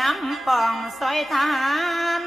น้ำปองซอยทาน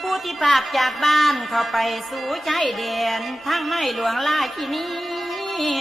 ผู้ที่ปราบจากบ้านเข้าไปสู่ชายแดนทั้งในหลวงลาชินี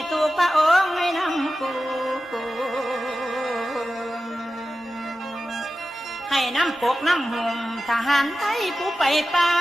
ถูพระองค์ให้นำกูให้น้ำปกน้ำหุ่มทหารไทยผู้ไปป่า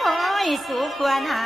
คอยสู่ขวนา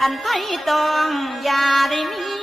อันไทยต้องอย่าได้มี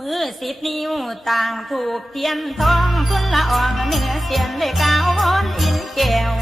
มือสิบนิ้วต่างถูกเทียนทองทุนละอ่องเหนือเสียนเลยก้าววอนอินแก้ว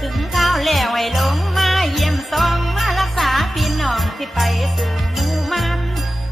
ถึงข้าวแล้วให้ลงมาเยี่ยมซองมารักษาพี่น้องที่ไปสู่มู่มัน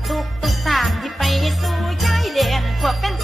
ทุกทุกทานที่ไปสู่ชายแดนพวกเป็น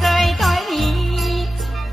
เคยถอยหนี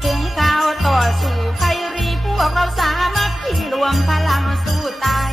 ถึงก้าวต่อสู่ไพรีพวกเราสามัคคีรวมพลังสู้ตาย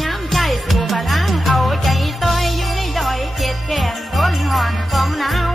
ย้ำใจสู่พลังเอาใจต้อยอยู่ในดอยเจ็ดแก่นทนห่อนของหนาว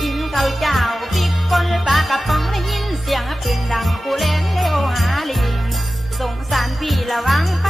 กินข้าวเจ้าปิกคนปลากระป๋องได้ยินเสียงปืนดังผู้เล่นเร็วหาลิงสงสารพี่ระวังไป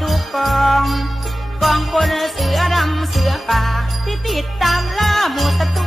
ทุกกอง กองพลเสือดำเสือป่าที่ติดตามล่าหมูตะตู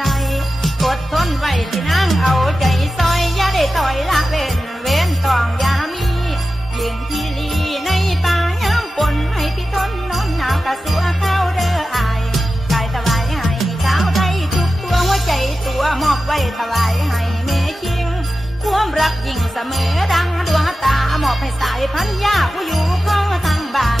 มอดังดวงตาหมอบให้สายพันยาผู้อยู่ของทางบ้าน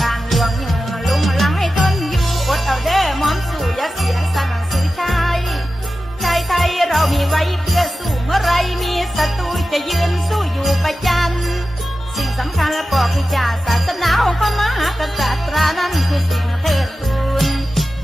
การหลวงอยู่ลุงหลังให้ทนอยู่อดเอาเด้อมอมสู่อย่าเสียสนังสือชายชายไทยเรามีไว้เพื่อสู้เมื่อไรมีศัตรูจะยืนสู้อยู่ประจัน สิ่งสำคัญและปอกพิจาศาสนาของพระมหากษัตริย์นั้นคือสิ่งเทิดทูน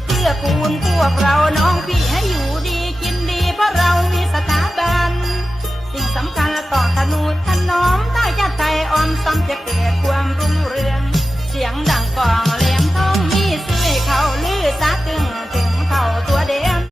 เพื่อคูณพวกเราน้องพี่ให้ำจะเกิดคว